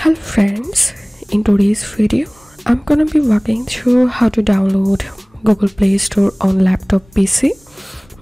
hello friends in today's video i'm gonna be walking through how to download google play store on laptop pc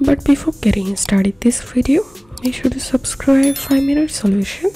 but before getting started this video make sure to subscribe 5 minute solution.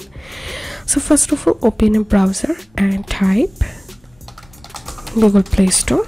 So first of all open a browser and type google play store.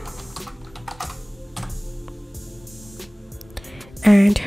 And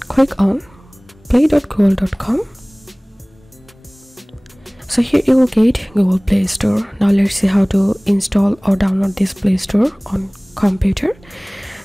click on play.google.com so here you will get google play store. Now let's see how to install or download this play store on computer.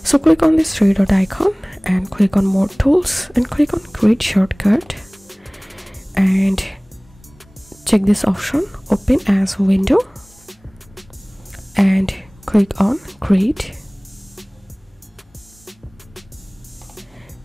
So click on this three dot icon and click on more tools and click on create shortcut. And check this option open as window. And click on create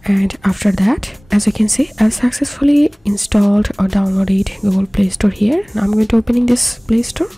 and after that as you can see I've successfully installed or downloaded Google Play Store here. Now I'm going to opening this Play Store.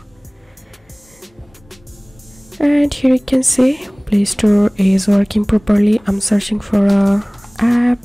And here you can see Play Store is working properly. I'm searching for a app.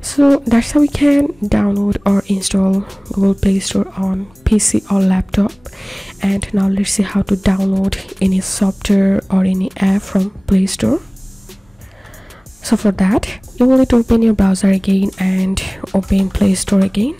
So that's how we can download or install google play store on pc or laptop and now let's see how to download any software or any app from play store. So for that you will need to open your browser again and open play store again.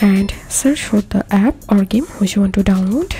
And search for the app or game which you want to download.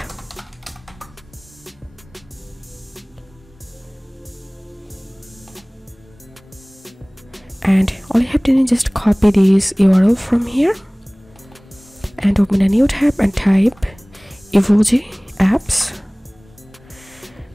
And all you have to do is just copy this url from here and open a new tab and type evozi apps.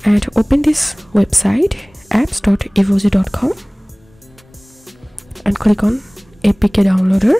And open this website apps.evozi.com and click on apk downloader.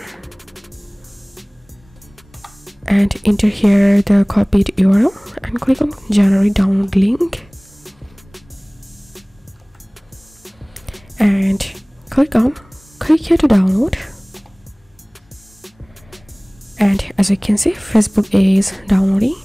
And enter here the copied url and click on generate download link. And click on click here to download and as you can see facebook is downloading.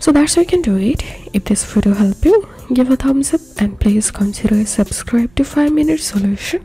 So that's how you can do it. If this video helped you give a thumbs up and please consider subscribe to 5 minute solution.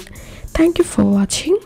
Thank you for watching